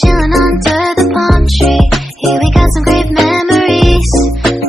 chilling under the palm tree. Here we got some great memories.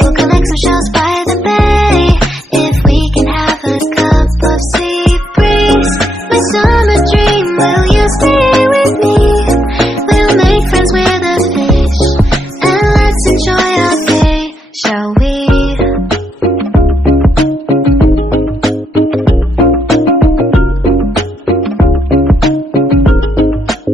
Go collect some shells by the bay. If we can have a cup of sea breeze,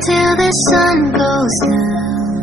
until the sun goes down?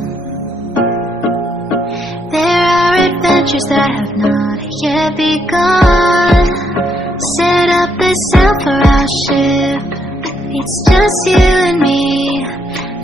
There are adventures that have not yet begun. Set up the sail for our ship. It's just you and me,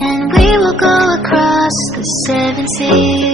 and we will go across the seven seas.